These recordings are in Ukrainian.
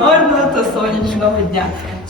гарного та сонячного дня.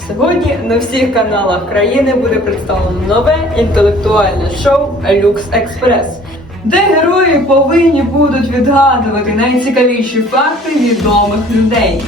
Сьогодні на всіх каналах країни буде представлено нове інтелектуальне шоу Люкс Експрес, де герої повинні будуть відгадувати найцікавіші факти відомих людей.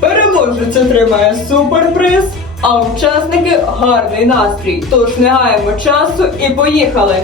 Переможець отримає суперприз, а учасники гарний настрій. Тож не гаємо часу і поїхали!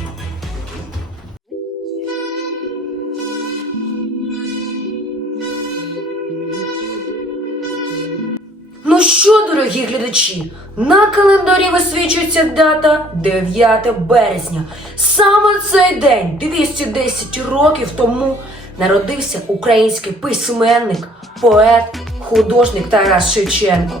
Що, дорогі глядачі, на календарі висвічується дата 9 березня. Саме цей день, 210 років тому, народився український письменник, поет, художник Тарас Шевченко.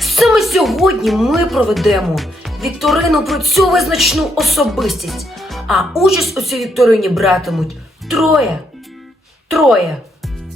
Саме сьогодні ми проведемо вікторину про цю визначну особистість. А участь у цій вікторині братимуть троє, троє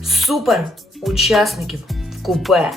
супер учасників в купе.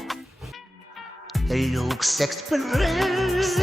Люкс Експрес.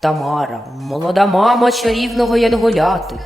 Тамара, молода мама чарівного янголяти,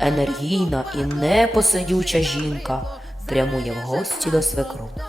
енергійна і непосидюча жінка, прямує в гості до свекрухи.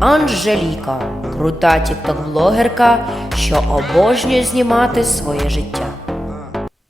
Анжеліка, крута тікток-блогерка, що обожнює знімати своє життя.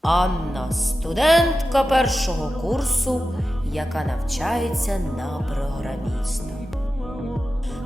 Анна, студентка першого курсу, яка навчається на програміста.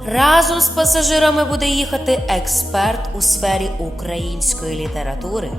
Разом з пасажирами буде їхати експерт у сфері української літератури,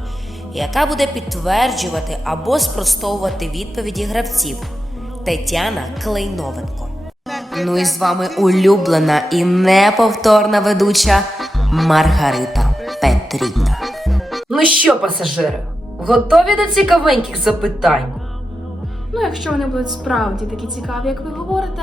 яка буде підтверджувати або спростовувати відповіді гравців Тетяна Клейновенко. Ну і з вами улюблена і неповторна ведуча Маргарита Петрівна. Ну що, пасажири, готові до цікавеньких запитань? Ну, якщо вони будуть справді такі цікаві, як ви говорите.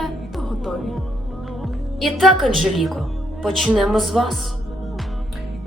І так, Анжеліко, почнемо з вас.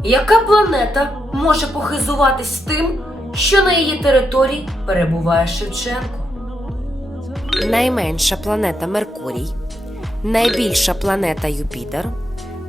Яка планета може похизуватись тим, що на її території перебуває Шевченко? Найменша планета Меркурій, найбільша планета Юпітер,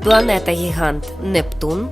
планета Гігант Нептун,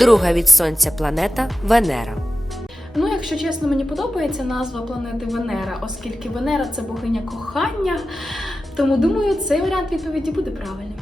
друга від Сонця планета Венера. Ну, якщо чесно, мені подобається назва планети Венера, оскільки Венера це богиня кохання. Тому думаю, цей варіант відповіді буде правильним.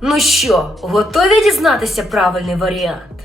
Ну що, готові дізнатися правильний варіант?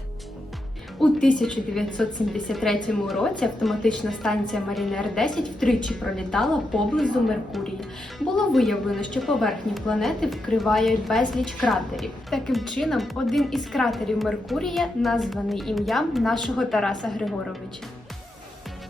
У 1973 році автоматична станція Марінер 10 втричі пролітала поблизу Меркурія. Було виявлено, що поверхню планети вкриває безліч кратерів. Таким чином, один із кратерів Меркурія названий ім'ям нашого Тараса Григоровича.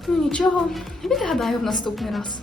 Ну нічого, відгадаю в наступний раз.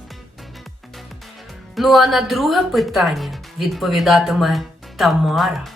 Ну а на друге питання відповідатиме Тамара.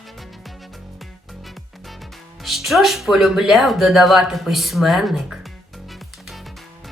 Що ж полюбляв додавати письменник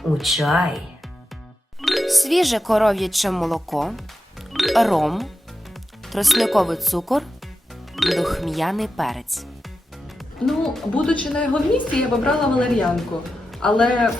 у чай? Свіже коров'яче молоко, ром, тросниковий цукор, духм'яний перець. Ну, будучи на його місці, я б обрала валер'янку. Але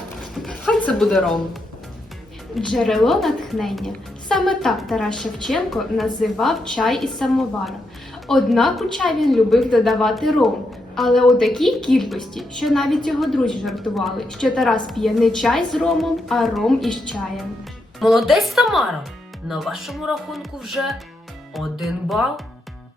хай це буде ром. Джерело натхнення. Саме так Тарас Шевченко називав чай із самовара. Однак у чай він любив додавати ром, але у такій кількості, що навіть його друзі жартували, що Тарас п'є не чай з ромом, а ром із чаєм. Молодець Тамаро! На вашому рахунку вже один бал.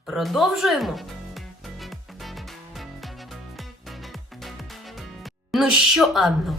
Продовжуємо. Ну що, Анно,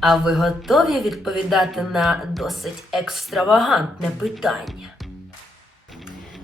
а ви готові відповідати на досить екстравагантне питання?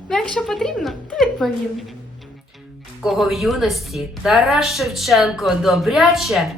Ну, якщо потрібно, то відповім. Кого в юності Тарас Шевченко добряче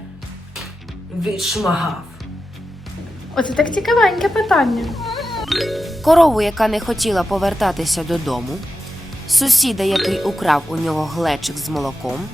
відшмагав? Оце так цікавеньке питання. корову, яка не хотіла повертатися додому, сусіда, який украв у нього глечик з молоком,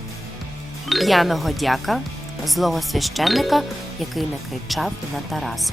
п'яного дяка, злого священника, який накричав на Тараса.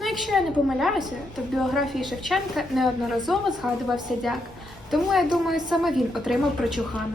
Ну, якщо я не помиляюся, то в біографії Шевченка неодноразово згадувався дяк. Тому я думаю, саме він отримав прочухана.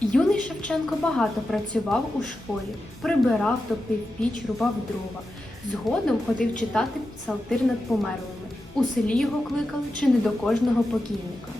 Юний Шевченко багато працював у школі, прибирав, топив піч, рубав дрова. Згодом ходив читати псалтир над померлими. У селі його кликали чи не до кожного покійника.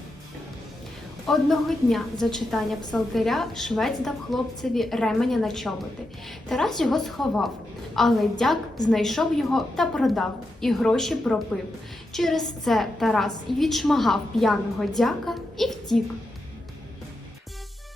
Одного дня за читання псалтиря швець дав хлопцеві ременя на чоботи. Тарас його сховав, але дяк знайшов його та продав, і гроші пропив. Через це Тарас і відшмагав п'яного дяка і втік.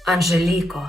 Анжеліко,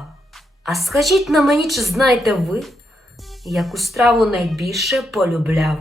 а скажіть на мені, чи знаєте ви, яку страву найбільше полюбляв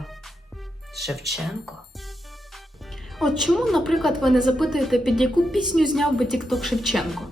Шевченко? От чому, наприклад, ви не запитуєте, під яку пісню зняв би Тікток Шевченко?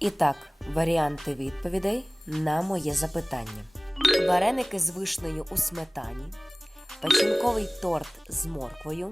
І так, варіанти відповідей на моє запитання: вареники з вишнею у сметані, печінковий торт з морквою,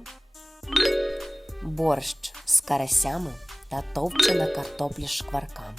борщ з карасями та товчена картопля з шкварками.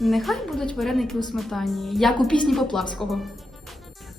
Нехай будуть вареники у сметані, як у пісні Поплавського.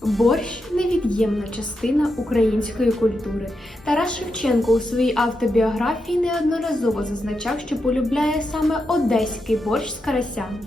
Борщ невід'ємна частина української культури. Тарас Шевченко у своїй автобіографії неодноразово зазначав, що полюбляє саме одеський борщ з карасями.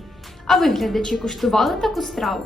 А ви, глядачі, куштували таку страву?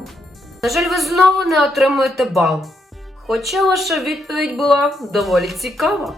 На жаль, ви знову не отримуєте бал. Хоча ваша відповідь була доволі цікава.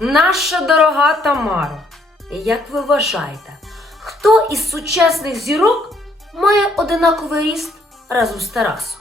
Наша дорога Тамара, як ви вважаєте, хто із сучасних зірок має одинаковий ріст разом з Тарасом?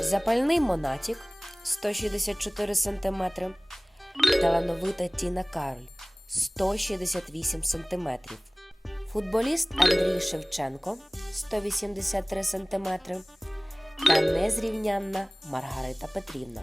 Запальний Монатік 164 см, талановита Тіна Кароль 168 см, футболіст Андрій Шевченко 183 см та незрівнянна Маргарита Петрівна,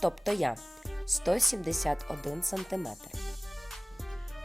тобто я 171 см.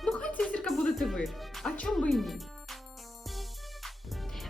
Ну, хай ця зірка будете ви. А чом би і ні?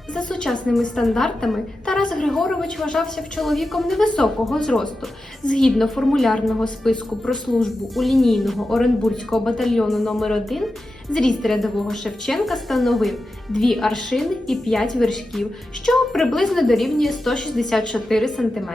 За сучасними стандартами Тарас Григорович вважався чоловіком невисокого зросту. Згідно формулярного списку про службу у лінійного Оренбурзького батальйону номер 1 зріст рядового Шевченка становив 2 аршини і 5 вершків, що приблизно дорівнює 164 см.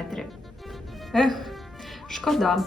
Ех, шкода.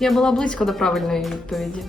Я була близько до правильної відповіді.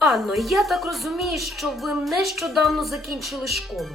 Анно, я так розумію, що ви нещодавно закінчили школу.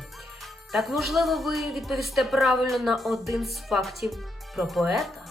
Так, можливо, ви відповісте правильно на один з фактів про поета?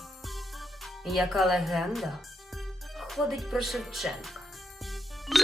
Яка легенда ходить про Шевченка?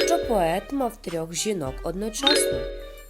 що поет мав трьох жінок одночасно.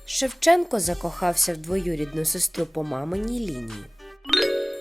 Шевченко закохався в двоюрідну сестру по маминій лінії,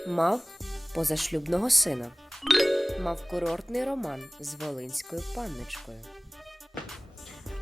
мав позашлюбного сина, мав курортний роман з Волинською панночкою.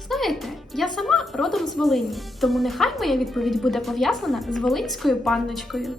Знаєте, я сама родом з Волині, тому нехай моя відповідь буде пов'язана з Волинською панночкою.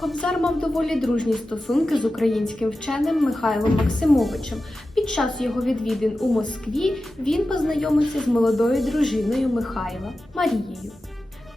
Кобзар мав доволі дружні стосунки з українським вченим Михайлом Максимовичем. Під час його відвідин у Москві він познайомився з молодою дружиною Михайла Марією.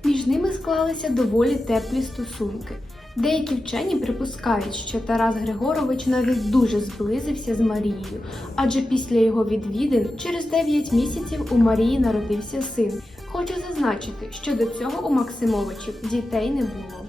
Між ними склалися доволі теплі стосунки. Деякі вчені припускають, що Тарас Григорович навіть дуже зблизився з Марією, адже після його відвідин через 9 місяців у Марії народився син. Хочу зазначити, що до цього у Максимовичів дітей не було.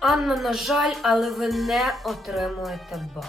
Анна, на жаль, але ви не отримуєте бал.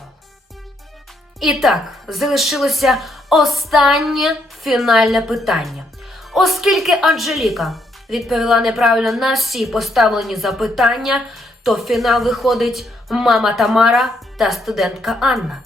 І так, залишилося останнє фінальне питання. Оскільки Анжеліка відповіла неправильно на всі поставлені запитання, то в фінал виходить мама Тамара та студентка Анна.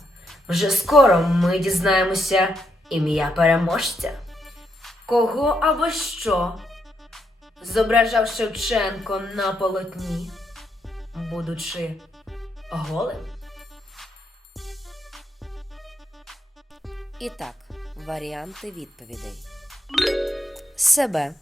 Вже скоро ми дізнаємося ім'я переможця. Кого або що зображав Шевченко на полотні? будучи голим? І так, варіанти відповідей: себе,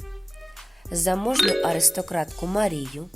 заможну аристократку Марію,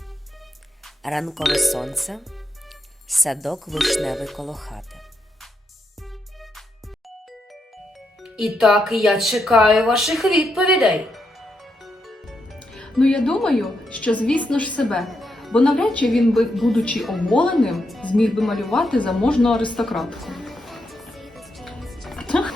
ранкове сонце, садок вишневий коло хати. І так я чекаю ваших відповідей. Ну, я думаю, що звісно ж себе. Бо навряд чи він би, будучи оголеним, зміг би малювати заможну аристократку.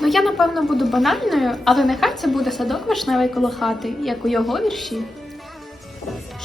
Ну я напевно буду банальною, але нехай це буде садок вишневий коло хати, як у його вірші.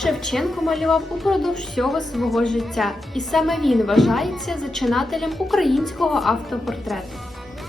Шевченко малював упродовж всього свого життя, і саме він вважається зачинателем українського автопортрету.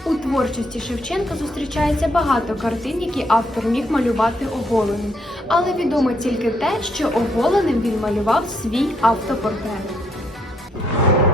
У творчості Шевченка зустрічається багато картин, які автор міг малювати оголеним, але відомо тільки те, що оголеним він малював свій автопортрет.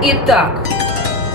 І так,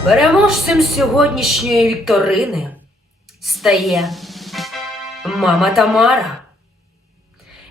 Переможцем сьогоднішньої вікторини стає мама Тамара.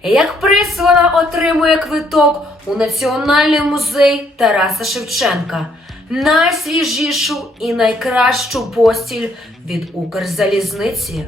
Як приз вона отримує квиток у Національний музей Тараса Шевченка, найсвіжішу і найкращу постіль від Укрзалізниці,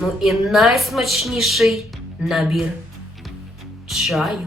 ну і найсмачніший набір чаю.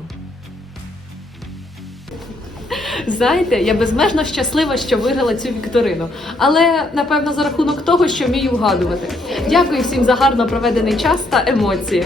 Знаєте, я безмежно щаслива, що виграла цю вікторину. Але напевно за рахунок того, що вмію вгадувати. Дякую всім за гарно проведений час та емоції.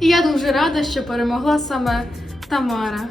І я дуже рада, що перемогла саме Тамара.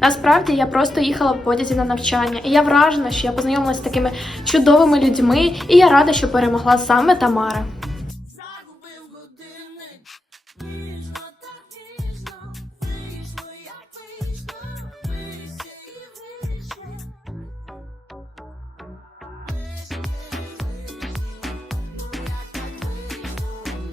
Насправді я просто їхала в потязі на навчання, і я вражена, що я познайомилася з такими чудовими людьми, і я рада, що перемогла саме Тамара.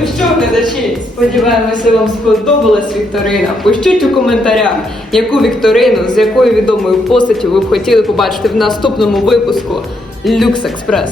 Ну що, глядачі, сподіваємося, вам сподобалась вікторина. Пишіть у коментарях, яку вікторину з якою відомою постаттю ви б хотіли побачити в наступному випуску Люкс Експрес.